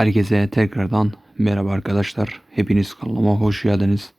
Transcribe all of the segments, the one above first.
Herkese tekrardan merhaba arkadaşlar. Hepiniz kanalıma hoş geldiniz.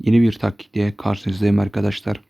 Yeni bir taktikle karşınızdayım arkadaşlar.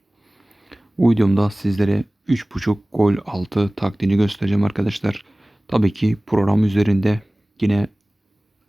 Bu videomda sizlere 3.5 gol altı taktiğini göstereceğim arkadaşlar. Tabii ki program üzerinde yine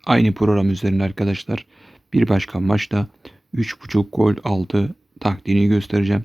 aynı program üzerinde arkadaşlar. Bir başka maçta 3.5 gol altı taktiğini göstereceğim.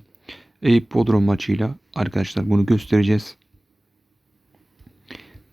Eyüp Bodrum maçıyla arkadaşlar bunu göstereceğiz.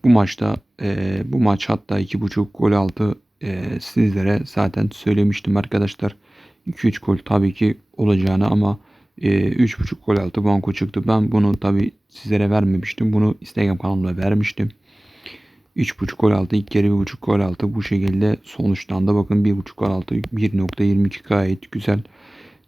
Bu maçta e, bu maç hatta 2.5 gol altı e, sizlere zaten söylemiştim arkadaşlar. 2-3 gol tabii ki olacağını ama e, 3.5 gol altı banko çıktı. Ben bunu tabii sizlere vermemiştim. Bunu Instagram kanalımda vermiştim. 3.5 gol altı ilk yarı 1.5 gol altı bu şekilde sonuçlandı. Bakın 1.5 gol altı 1.22 gayet güzel.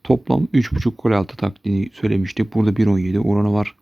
Toplam 3.5 gol altı taktiğini söylemiştik. Burada 1.17 oranı var.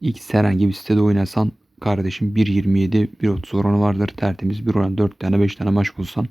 X herhangi bir sitede oynarsan kardeşim 1.27 1.30 oranı vardır. Tertemiz bir oran 4 tane 5 tane maç bulsan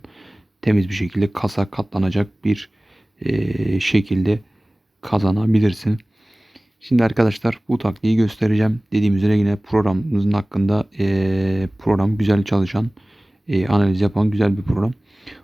temiz bir şekilde kasa katlanacak bir e, şekilde kazanabilirsin. Şimdi arkadaşlar bu taktiği göstereceğim. Dediğim üzere yine programımızın hakkında e, program güzel çalışan e, analiz yapan güzel bir program.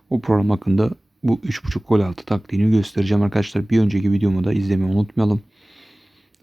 O program hakkında bu 3.5 gol altı taktiğini göstereceğim arkadaşlar. Bir önceki videomu da izlemeyi unutmayalım.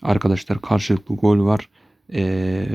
Arkadaşlar karşılıklı gol var. E,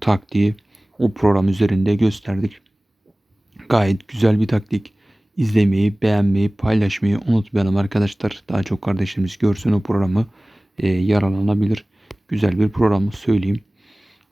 taktiği o program üzerinde gösterdik. Gayet güzel bir taktik. İzlemeyi, beğenmeyi, paylaşmayı unutmayalım arkadaşlar. Daha çok kardeşlerimiz görsün o programı e, yararlanabilir. Güzel bir programı söyleyeyim.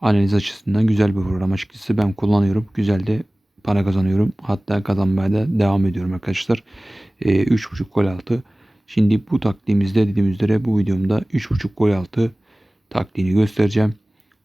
Analiz açısından güzel bir program açıkçası. Ben kullanıyorum. Güzel de para kazanıyorum. Hatta kazanmaya da devam ediyorum arkadaşlar. E, 3.5 gol altı. Şimdi bu taktiğimizde dediğim üzere bu videomda 3.5 gol altı taktiğini göstereceğim.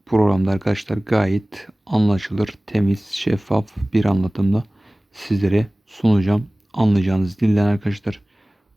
Programda arkadaşlar gayet anlaşılır, temiz, şeffaf bir anlatımla sizlere sunacağım. Anlayacağınız dilden arkadaşlar.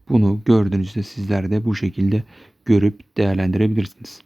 Bunu gördüğünüzde sizler de bu şekilde görüp değerlendirebilirsiniz.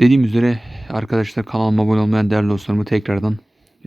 Dediğim üzere arkadaşlar kanalıma abone olmayan değerli dostlarımı tekrardan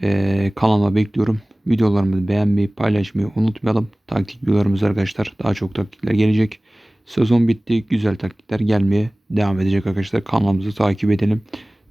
e, kanalıma bekliyorum. Videolarımızı beğenmeyi, paylaşmayı unutmayalım. Taktik videolarımız arkadaşlar daha çok taktikler gelecek. Sezon bitti. Güzel taktikler gelmeye devam edecek arkadaşlar. Kanalımızı takip edelim.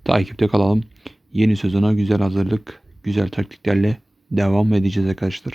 Takipte kalalım. Yeni sezona güzel hazırlık, güzel taktiklerle devam edeceğiz arkadaşlar.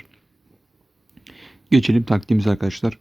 Geçelim taktiğimiz arkadaşlar.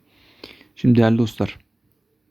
Şimdi değerli dostlar.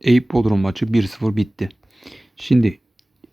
Eyüp Bodrum maçı 1-0 bitti. Şimdi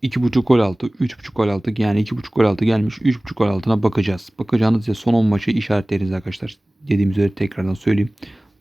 2.5 gol altı, 3.5 gol altı yani 2.5 gol altı gelmiş. 3.5 gol altına bakacağız. Bakacağınız ya son 10 maçı işaretleriz arkadaşlar. Dediğim üzere tekrardan söyleyeyim.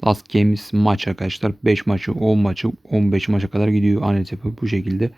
Last Games maç arkadaşlar. 5 maçı, 10 maçı, 15 maça kadar gidiyor. Analiz yapıp bu şekilde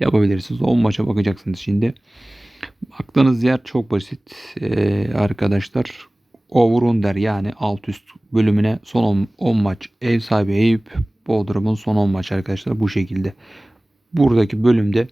yapabilirsiniz. 10 maça bakacaksınız şimdi. Baktığınız yer çok basit ee, arkadaşlar. Over under yani alt üst bölümüne son 10, 10 maç ev sahibi Eyüp Bodrum'un son 10 maç arkadaşlar bu şekilde. Buradaki bölümde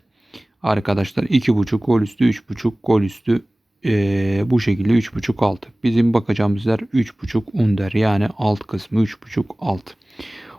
arkadaşlar 2.5 gol üstü 3.5 gol üstü ee, bu şekilde 3.5 altı. Bizim bakacağımız yer 3.5 under yani alt kısmı 3.5 alt.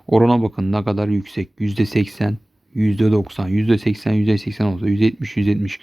Orana bakın ne kadar yüksek. %80, %90, %80, %80 olsa %70, %70,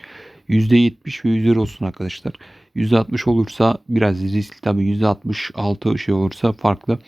%70 ve %100 olsun arkadaşlar. %60 olursa biraz riskli tabi %66 şey olursa farklı.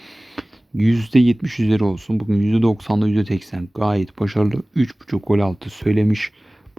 %70 üzeri olsun. Bugün %90'da %80 gayet başarılı. 3.5 gol altı söylemiş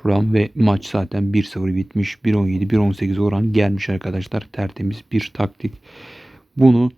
program ve maç zaten 1-0 bitmiş. 1-17, 1-18 oran gelmiş arkadaşlar. Tertemiz bir taktik. Bunu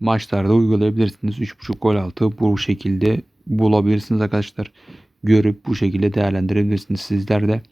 maçlarda uygulayabilirsiniz. 3.5 gol altı bu şekilde bulabilirsiniz arkadaşlar. Görüp bu şekilde değerlendirebilirsiniz sizler de.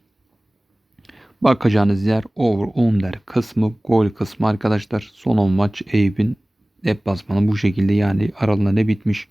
Bakacağınız yer over under kısmı gol kısmı arkadaşlar. Son 10 maç Eyüp'ün deplasmanı bu şekilde yani aralığında ne bitmiş.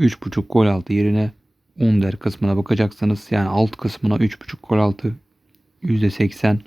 3.5 gol altı yerine under kısmına bakacaksınız. Yani alt kısmına 3.5 gol altı %80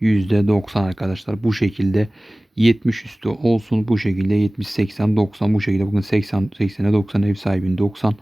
%90 arkadaşlar. Bu şekilde 70 üstü olsun. Bu şekilde 70 80 90 bu şekilde bakın 80 80'e 90 ev sahibinin 90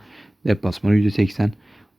deplasmanı %80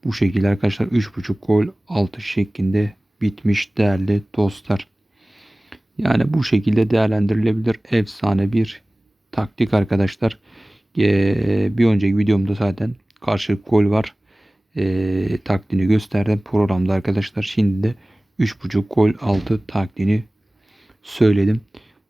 bu şekilde arkadaşlar 3.5 gol altı şeklinde bitmiş değerli dostlar. Yani bu şekilde değerlendirilebilir. Efsane bir taktik arkadaşlar. Ee, bir önceki videomda zaten karşılık gol var. E, taktiğini gösterdim programda arkadaşlar. Şimdi de 3.5 gol altı taktiğini söyledim.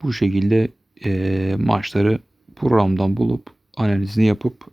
Bu şekilde e, maçları programdan bulup analizini yapıp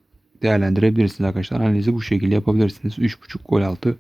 değerlendirebilirsiniz arkadaşlar. Analizi bu şekilde yapabilirsiniz. 3.5 gol altı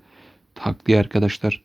taktiği arkadaşlar.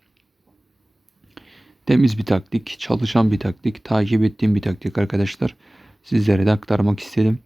Temiz bir taktik, çalışan bir taktik, takip ettiğim bir taktik arkadaşlar. Sizlere de aktarmak istedim.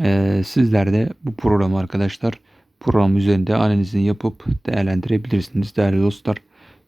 Ee, sizler de bu programı arkadaşlar program üzerinde analizini yapıp değerlendirebilirsiniz değerli dostlar.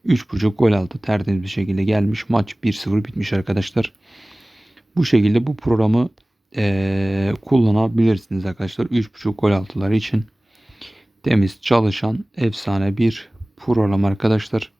3.5 gol altı tertemiz bir şekilde gelmiş. Maç 1-0 bitmiş arkadaşlar. Bu şekilde bu programı eee, kullanabilirsiniz arkadaşlar. 3.5 gol altıları için temiz çalışan efsane bir program arkadaşlar.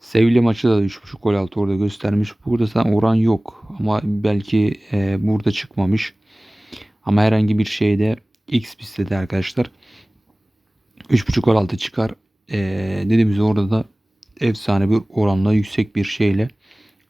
Sevilla maçı da 3.5 gol altı orada göstermiş. Burada zaten oran yok ama belki eee, burada çıkmamış. Ama herhangi bir şeyde X listede arkadaşlar 3.5 gol altı çıkar. Eee dediğimiz orada da efsane bir oranla yüksek bir şeyle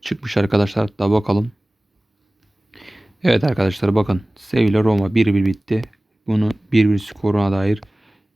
çıkmış arkadaşlar. Hatta bakalım. Evet arkadaşlar bakın Sevilla Roma 1-1 bitti. Bunu 1-1 skoruna dair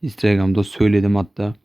Instagram'da söyledim hatta.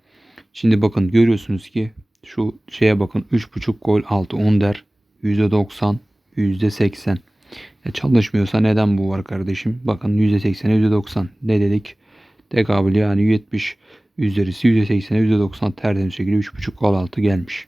Şimdi bakın görüyorsunuz ki şu şeye bakın 3.5 gol altı under %90 %80. Ya çalışmıyorsa neden bu var kardeşim? Bakın %80'e %90 ne dedik? Tekabül yani 70 üzerisi %80'e %90 tertemiz şekilde 3.5 gol altı gelmiş.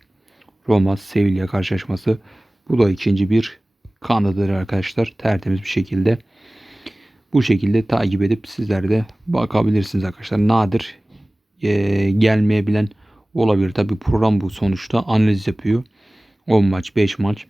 Roma Sevilla karşılaşması. Bu da ikinci bir kanıdır arkadaşlar. Tertemiz bir şekilde. Bu şekilde takip edip sizler de bakabilirsiniz arkadaşlar. Nadir e, gelmeyebilen olabilir. Tabi program bu sonuçta analiz yapıyor. 10 maç 5 maç.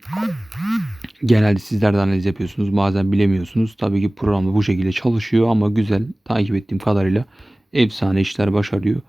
Genelde sizler de analiz yapıyorsunuz. Bazen bilemiyorsunuz. Tabii ki programda bu şekilde çalışıyor ama güzel takip ettiğim kadarıyla efsane işler başarıyor.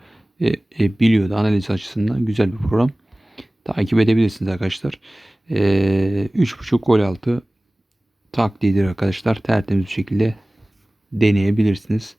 E, e, biliyor da analiz açısından güzel bir program. Takip edebilirsiniz arkadaşlar. E, 3.5 gol altı taktiğidir arkadaşlar. Tertemiz bir şekilde deneyebilirsiniz.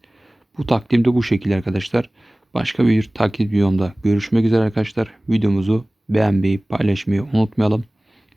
Bu takdim de bu şekilde arkadaşlar. Başka bir takip videomda görüşmek üzere arkadaşlar. Videomuzu beğenmeyi, paylaşmayı unutmayalım.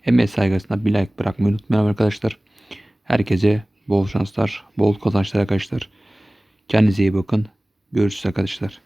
Emeğe saygısına bir like bırakmayı unutmayalım arkadaşlar. Herkese bol şanslar, bol kazançlar arkadaşlar. Kendinize iyi bakın. Görüşürüz arkadaşlar.